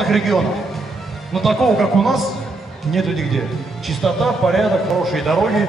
разных регионов. Но такого, как у нас, нету нигде. Чистота, порядок, хорошие дороги.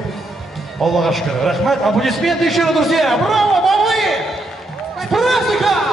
Аллах Ашкар. Рахмат. Аплодисменты еще раз, друзья. Браво, бабы! С праздником!